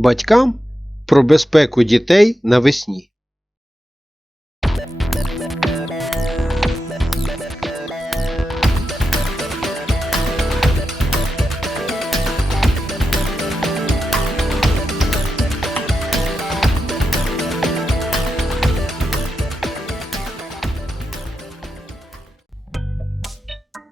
Батькам про безпеку дітей навесні.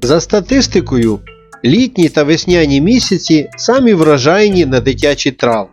За статистикою, літні та весняні місяці самі вражайні на дитячі травми.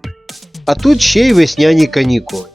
А тут ще й весняні канікули.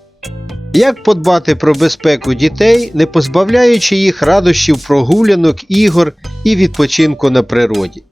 Як подбати про безпеку дітей, не позбавляючи їх радощів прогулянок, ігор і відпочинку на природі?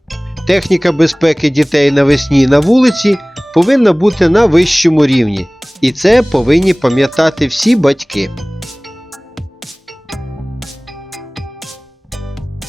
Техніка безпеки дітей навесні на вулиці повинна бути на вищому рівні, і це повинні пам'ятати всі батьки.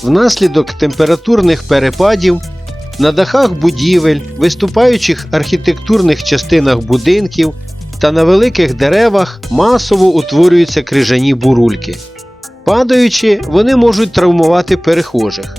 Внаслідок температурних перепадів на дахах будівель, виступаючих архітектурних частинах будинків та на великих деревах масово утворюються крижані бурульки. Падаючи, вони можуть травмувати перехожих.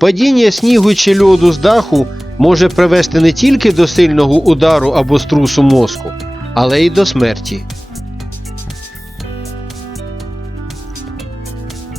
Падіння снігу чи льоду з даху може привести не тільки до сильного удару або струсу мозку, але й до смерті.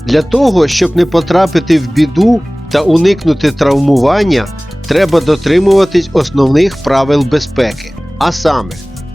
Для того, щоб не потрапити в біду та уникнути травмування, треба дотримуватись основних правил безпеки. А саме,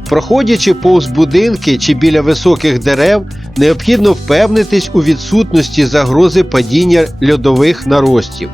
проходячи повз будинки чи біля високих дерев, необхідно впевнитись у відсутності загрози падіння льодових наростів.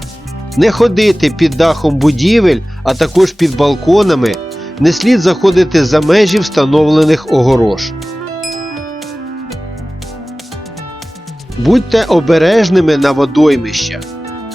Не ходити під дахом будівель, а також під балконами, не слід заходити за межі встановлених огорож. Будьте обережними на водоймищах,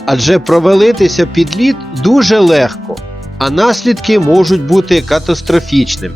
адже провалитися під лід дуже легко, а наслідки можуть бути катастрофічними.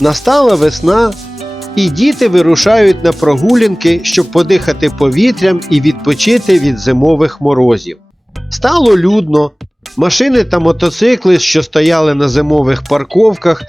Настала весна, і діти вирушають на прогулянки, щоб подихати повітрям і відпочити від зимових морозів. Стало людно. Машини та мотоцикли, що стояли на зимових парковках,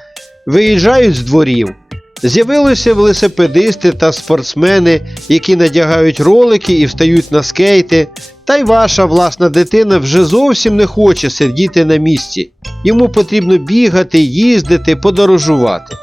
виїжджають з дворів. З'явилися велосипедисти та спортсмени, які надягають ролики і встають на скейти. Та й ваша власна дитина вже зовсім не хоче сидіти на місці. Йому потрібно бігати, їздити, подорожувати.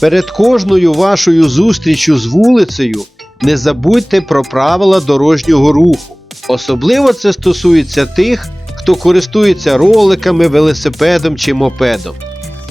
Перед кожною вашою зустрічю з вулицею не забудьте про правила дорожнього руху. Особливо це стосується тих, хто користується роликами, велосипедом чи мопедом.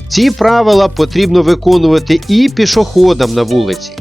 Ці правила потрібно виконувати і пішоходам на вулиці.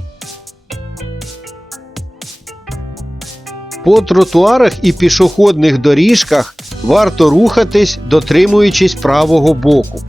По тротуарах і пішохідних доріжках варто рухатись, дотримуючись правого боку.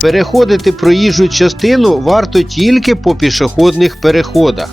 Переходити проїжджу частину варто тільки по пішохідних переходах,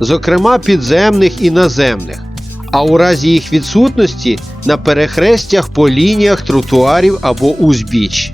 зокрема підземних і наземних, а у разі їх відсутності на перехрестях по лініях тротуарів або узбіч.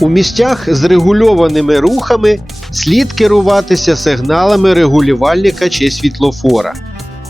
У місцях з регульованими рухами слід керуватися сигналами регулювальника чи світлофора.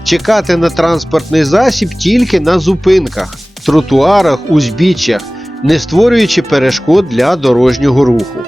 Чекати на транспортний засіб тільки на зупинках, тротуарах, узбіччях, не створюючи перешкод для дорожнього руху.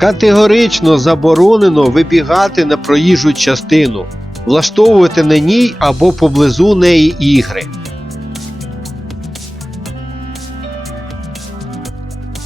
Категорично заборонено вибігати на проїжджу частину, влаштовувати на ній або поблизу неї ігри.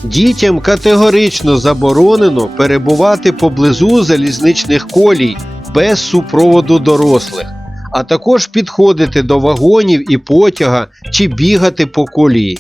Дітям категорично заборонено перебувати поблизу залізничних колій без супроводу дорослих, а також підходити до вагонів і потяга чи бігати по колії.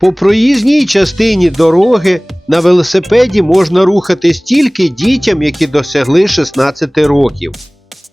По проїзній частині дороги на велосипеді можна рухатись тільки дітям, які досягли 16 років.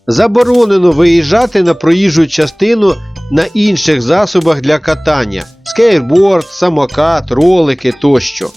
Заборонено виїжджати на проїжджу частину на інших засобах для катання скейтборд, самокат, ролики тощо.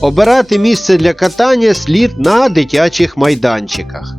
Обирати місце для катання слід на дитячих майданчиках.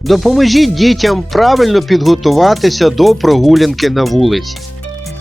Допоможіть дітям правильно підготуватися до прогулянки на вулиці.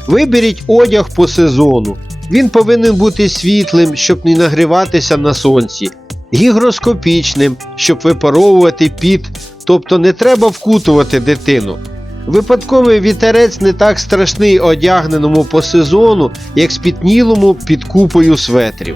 Виберіть одяг по сезону. Він повинен бути світлим, щоб не нагріватися на сонці, гігроскопічним, щоб випаровувати піт, тобто не треба вкутувати дитину. Випадковий вітерець не так страшний одягненому по сезону, як спітнілому під купою светрів.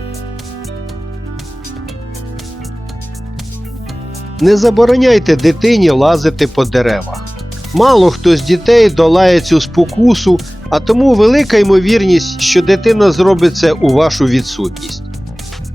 Не забороняйте дитині лазити по деревах. Мало хто з дітей долає цю спокусу, а тому велика ймовірність, що дитина зробить це у вашу відсутність.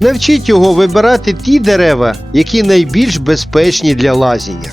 Навчіть його вибирати ті дерева, які найбільш безпечні для лазіння.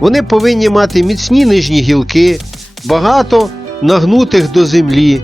Вони повинні мати міцні нижні гілки, багато нагнутих до землі,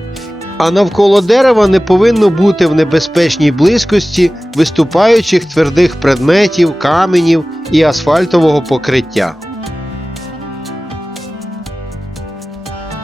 а навколо дерева не повинно бути в небезпечній близькості виступаючих твердих предметів, каменів і асфальтового покриття.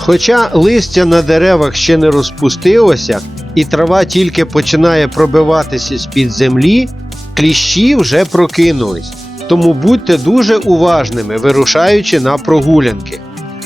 Хоча листя на деревах ще не розпустилося і трава тільки починає пробиватися з-під землі, кліщі вже прокинулись. Тому будьте дуже уважними, вирушаючи на прогулянки.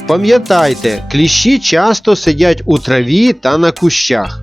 Пам'ятайте, кліщі часто сидять у траві та на кущах.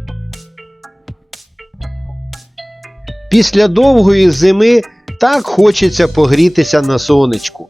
Після довгої зими так хочеться погрітися на сонечку.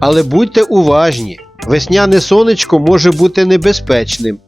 Але будьте уважні, весняне сонечко може бути небезпечним.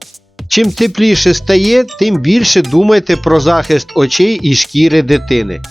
Чим тепліше стає, тим більше думайте про захист очей і шкіри дитини.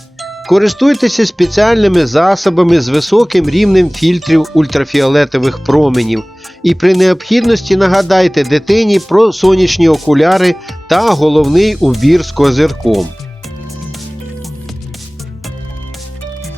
Користуйтеся спеціальними засобами з високим рівнем фільтрів ультрафіолетових променів і при необхідності нагадайте дитині про сонячні окуляри та головний убір з козирком.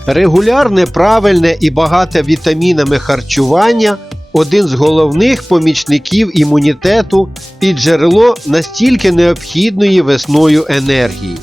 Регулярне, правильне і багате вітамінами харчування один з головних помічників імунітету і джерело настільки необхідної весною енергії.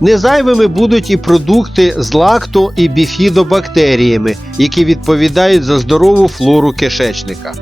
Незайвими будуть і продукти з лакто і біфідобактеріями, які відповідають за здорову флору кишечника.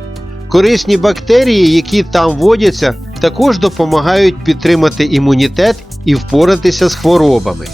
Корисні бактерії, які там водяться, також допомагають підтримати імунітет і впоратися з хворобами.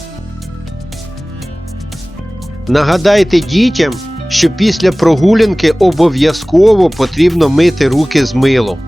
Нагадайте дітям, що після прогулянки обов'язково потрібно мити руки з милом.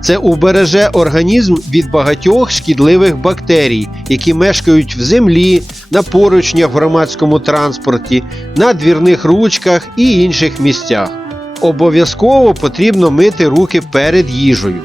Це убереже організм від багатьох шкідливих бактерій, які мешкають в землі, на поручнях в громадському транспорті, на двірних ручках і інших місцях. Обов'язково потрібно мити руки перед їжею.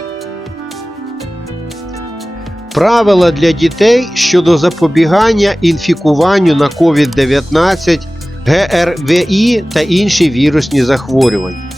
Правила для дітей щодо запобігання інфікуванню на COVID-19, ГРВІ та інші вірусні захворювання.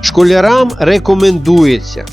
Школярам рекомендується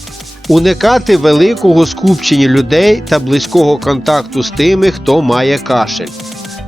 уникати великого скупчення людей та близького контакту з тими, хто має кашель,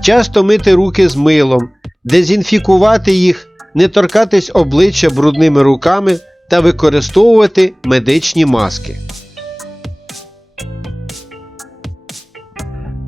часто мити руки з милом, дезінфікувати їх, не торкатись обличчя брудними руками та використовувати медичні маски.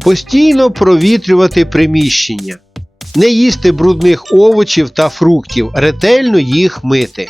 Постійно провітрювати приміщення. Не їсти брудних овочів та фруктів, ретельно їх мити.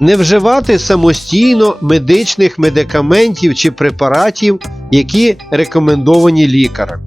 Не вживати самостійно медичних медикаментів чи препаратів, які рекомендовані лікарем.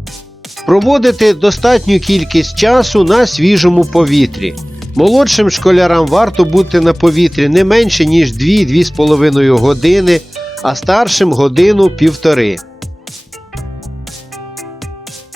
Проводити достатню кількість часу на свіжому повітрі. Молодшим школярам варто бути на повітрі не менше, ніж 2-2,5 години, а старшим годину півтори.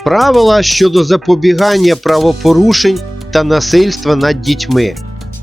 Правила щодо запобігання правопорушень та насильства над дітьми.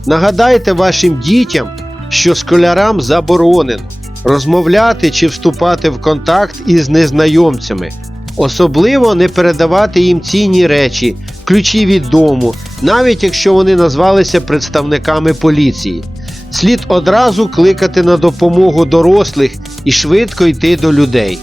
Нагадайте вашим дітям, що школярам заборонено розмовляти чи вступати в контакт із незнайомцями, особливо не передавати їм цінні речі, ключі від дому, навіть якщо вони назвалися представниками поліції. Слід одразу кликати на допомогу дорослих і швидко йти до людей.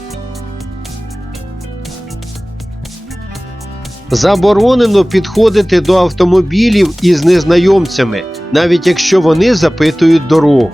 Заборонено підходити до автомобілів із незнайомцями, навіть якщо вони запитують дорогу.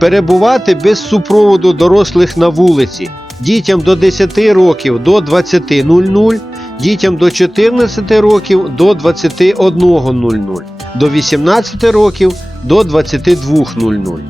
Перебувати без супроводу дорослих на вулиці дітям до 10 років до 20.00, дітям до 14 років до 21.00, до 18 років до 22.00.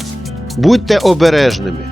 Будьте обережними.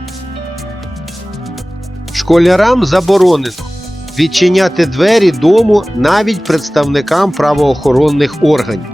Школярам заборонено відчиняти двері дому навіть представникам правоохоронних органів,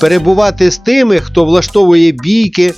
перебувати з тими, хто влаштовує бійки,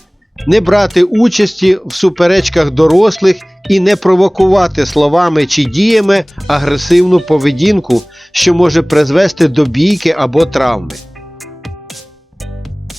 не брати участі в суперечках дорослих і не провокувати словами чи діями агресивну поведінку, що може призвести до бійки або травми.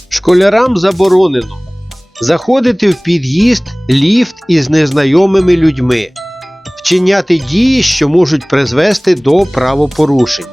Школярам заборонено заходити в під'їзд, ліфт із незнайомими людьми, вчиняти дії, що можуть призвести до правопорушень.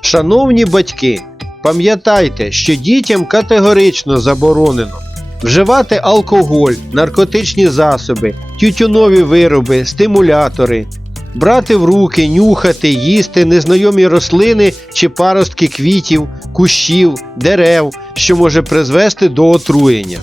Шановні батьки, пам'ятайте, що дітям категорично заборонено вживати алкоголь, наркотичні засоби, тютюнові вироби, стимулятори, брати в руки, нюхати, їсти незнайомі рослини чи паростки квітів, кущів, дерев, що може призвести до отруєння.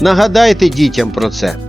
Нагадайте дітям про це.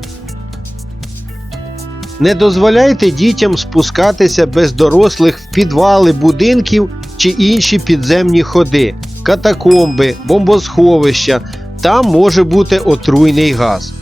Не дозволяйте дітям спускатися без дорослих в підвали будинків чи інші підземні ходи, катакомби, бомбосховища. Там може бути отруйний газ.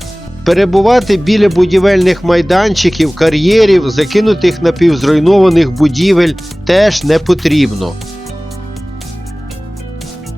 Перебувати біля будівельних майданчиків, кар'єрів, закинутих напівзруйнованих будівель теж не потрібно.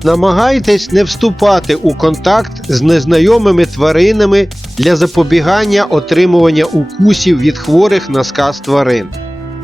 Намагайтесь не вступати у контакт з незнайомими тваринами для запобігання отримування укусів від хворих на сказ тварин.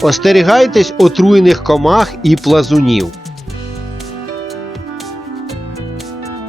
Остерігайтесь отруйних комах і плазунів.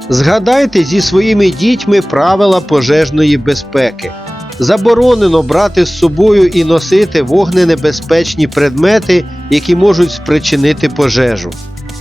Згадайте зі своїми дітьми правила пожежної безпеки. Заборонено брати з собою і носити вогненебезпечні предмети, які можуть спричинити пожежу.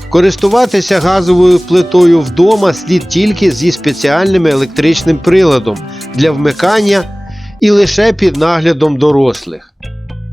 Користуватися газовою плитою вдома слід тільки зі спеціальним електричним приладом для вмикання і лише під наглядом дорослих.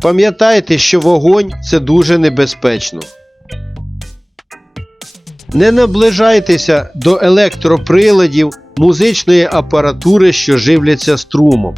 Пам'ятайте, що вогонь це дуже небезпечно. Не наближайтеся до електроприладів, музичної апаратури, що живляться струмом.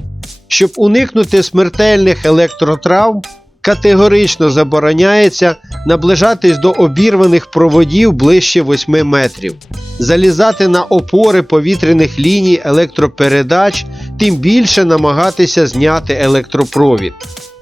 Щоб уникнути смертельних електротравм, категорично забороняється наближатись до обірваних проводів ближче 8 метрів, залізати на опори повітряних ліній електропередач, тим більше намагатися зняти електропровід,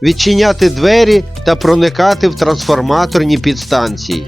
відчиняти двері та проникати в трансформаторні підстанції.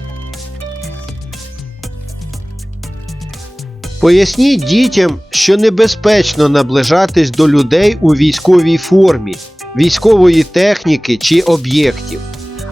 Поясніть дітям, що небезпечно наближатись до людей у військовій формі, військової техніки чи об'єктів,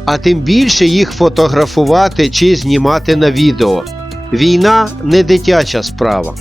а тим більше їх фотографувати чи знімати на відео. Війна не дитяча справа.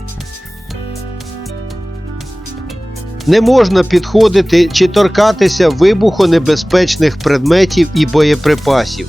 Не можна підходити чи торкатися вибухонебезпечних предметів і боєприпасів.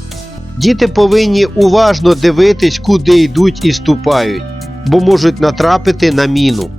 Діти повинні уважно дивитись, куди йдуть і ступають бо можуть натрапити на міну.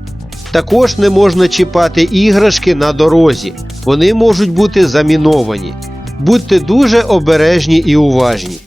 Також не можна чіпати іграшки на дорозі, вони можуть бути заміновані. Будьте дуже обережні і уважні.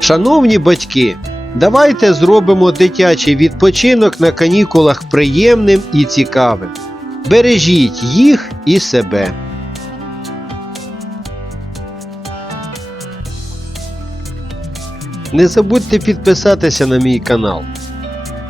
Шановні батьки, давайте зробимо дитячий відпочинок на канікулах приємним і цікавим. Бережіть їх і себе. Не забудьте підписатися на мій канал.